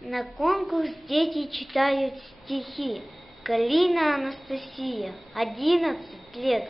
На конкурс дети читают стихи. Калина Анастасия, одиннадцать лет,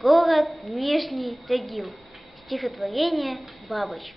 город Нижний Тагил. Стихотворение «Бабочка».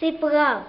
Ты прав.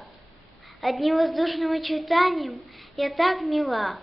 Одним воздушным очертанием я так мила.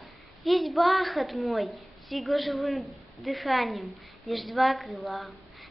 Весь бархат мой с его живым дыханием лишь два крыла.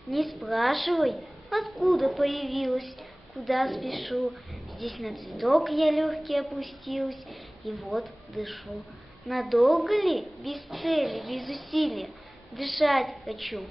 Не спрашивай, откуда появилась, куда спешу. Здесь на цветок я легкий опустилась, и вот дышу. Надолго ли, без цели, без усилия, дышать хочу?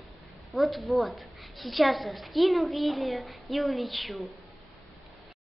Вот-вот, сейчас раскину крылья и улечу.